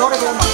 no, no